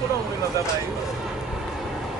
כולם אומרים לאדם היהודי,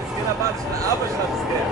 מסכן הבת שלה, אבא שלה מסכן.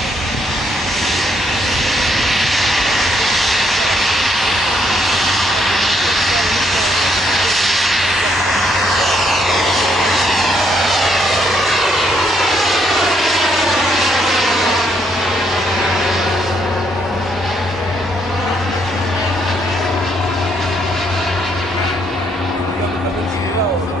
六。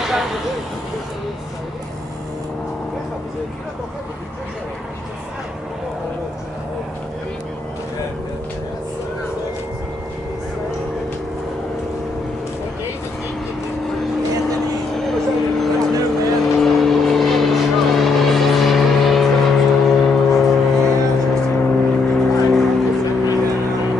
Obrigado.